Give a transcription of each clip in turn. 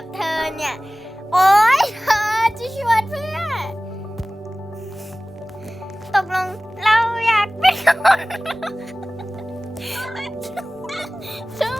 กับเธอเนี่ย โอ๊ยเธอจะชวนเพื่อนตกลงเราอยากเป็นคนสู้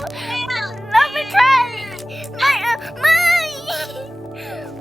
เราเป็นใครไม่เอาไม่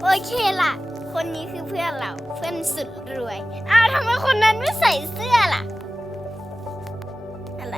โอเคล่ะ คนนี้คือเพื่อนเรา เพื่อนสุดรวย อ้าวทำไมคนนั้นไม่ใส่เสื้อล่ะ อะไร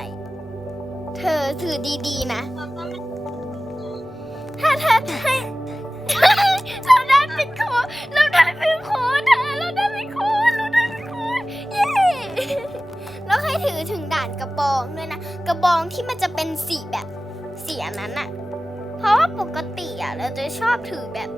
เธอถือดีๆนะ ถ้าเธอให้ ที่มันจะเป็นสีแบบสีอันนั้นอะเพราะว่าปกติอะเราจะชอบถือแบบ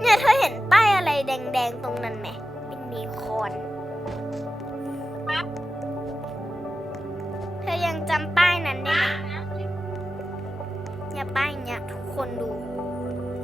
เนี่ยเธอเห็นป้ายอะไรแดงๆตรงนั้นไหมเป็นมีคอนเธอยังจำป้ายนั้นได้ไหมเนี่ยป้ายเนี่ยทุกคนดู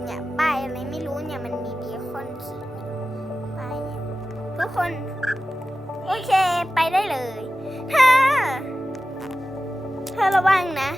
เนี่ยป้ายอะไรไม่รู้เนี่ยมันมีเบคอนขีดป้ายเนี่ยทุกคน โอเค ไปได้เลยเธอเธอระวังนะ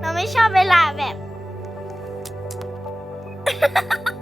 เราไม่ชอบเวลาแบบเอาแบ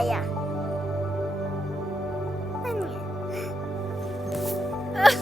ออะไรอะนั่นไงเอ้ย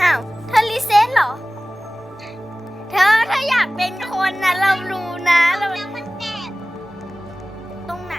อ้าวเธอรีเซ็ตเหรอ เธอถ้าอยากเป็นคนนะเรารู้นะเราแล้วมันแตกตรงไหน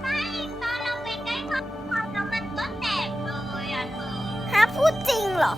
ไม่ตอนเราไปใกล้ความความแล้วมันก็แตกเลยอะเธอ ฮะพูดจริงเหรอ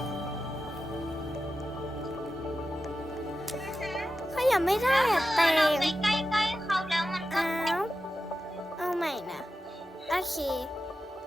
ไม่ได้อะเตเรางไปใกล้ใกล้ๆเขาแล้วมันก็อ้าวเอาใหม่นะโอเค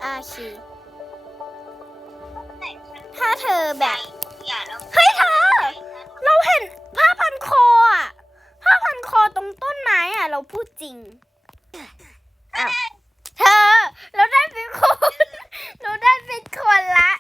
โอเคแตกถ้าเธอแบบอย่าแล้วเฮ้ยเธอ เราเห็นผ้าพันคออะผ้าพันคอตรงต้นไม้อะเราพูดจริงอ้าวเธอ เราได้เป็นคน เราได้เป็นคนละ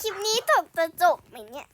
คลิปนี้ตกจะจบไหมเนี่ย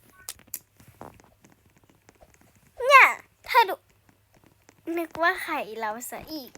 เนี่ยถ้าดูนึกว่าไข่เราซะอีก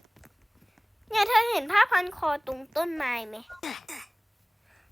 เนี่ยเธอเห็นผ้าพันคอตรงต้นไม้ไหม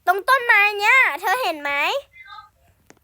ตรงต้นไม้เนี่ยเธอเห็นไหม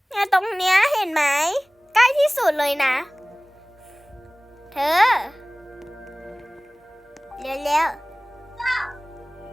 เนี่ยตรงเนี้ยเห็นไหมใกล้ที่สุดเลยนะ เธอ เร็ว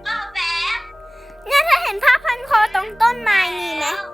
เอาแบบๆเนี่ยเธอเห็นผ้าพันคอตรงต้นไม้มีไหมฮะมัน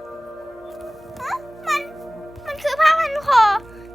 มันคือผ้าพันคอ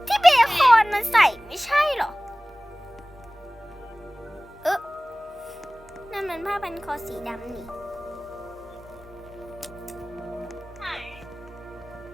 ที่เบคอนมันใส่ไม่ใช่เหรอ เออนั่นมันผ้าพันคอสีดำนี่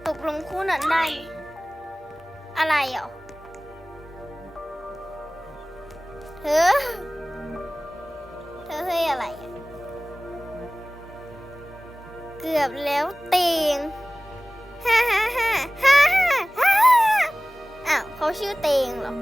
ตกลงคู่นั้นได้ อะไรเหรอเธอเธอเฮ้ยอะไร เกือบแล้วเตียงฮ่าฮ่าฮ่าฮ่า เขาชื่อเตงเหรอ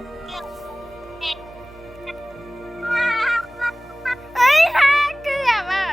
เฮ้ยท่าเกือบอะ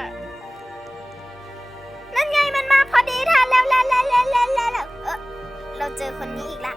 นั่นไงมันมาพอดีท่าแล้วแล้วแล้วแล้วแล้วแล้วแล้วเออเราเจอคนนี้อีกละ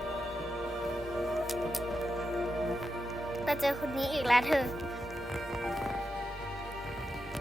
เราเจอคนนี้อีกแล้วเธอ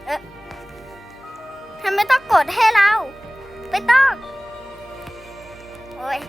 เออทำไมต้องกดให้เรา ไม่ต้อง โอ้ย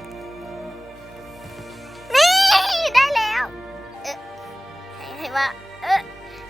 ว่า เออ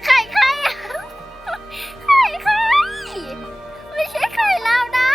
ใครใครอะใครใครไม่ใช่ใครเรานะ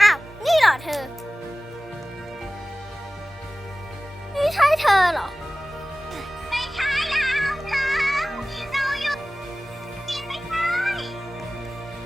อ้าว นี่เหรอเธอ นี่ใช่เธอเหรอ ไม่ใช่เราเธอเราอยู่นี่ไม่ใช่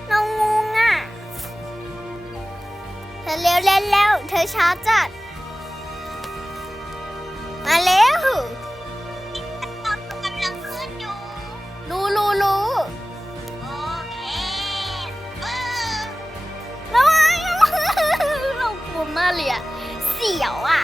เรางงอะ เธอเร็วเร็วเร็วเธอช้าจัด สียวอะ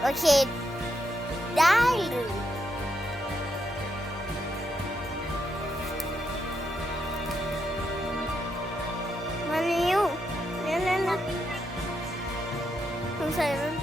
โอเค ได้เลยมาเร็วเร็วเร็วเร็วสงสัยมัน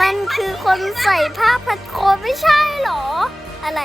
มันคือคนใส่ผ้าพัดโคนไม่ใช่เหรอ อะไร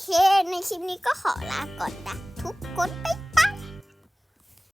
เค ในคลิปนี้ก็ขอลาก่อนนะ ทุกคนไป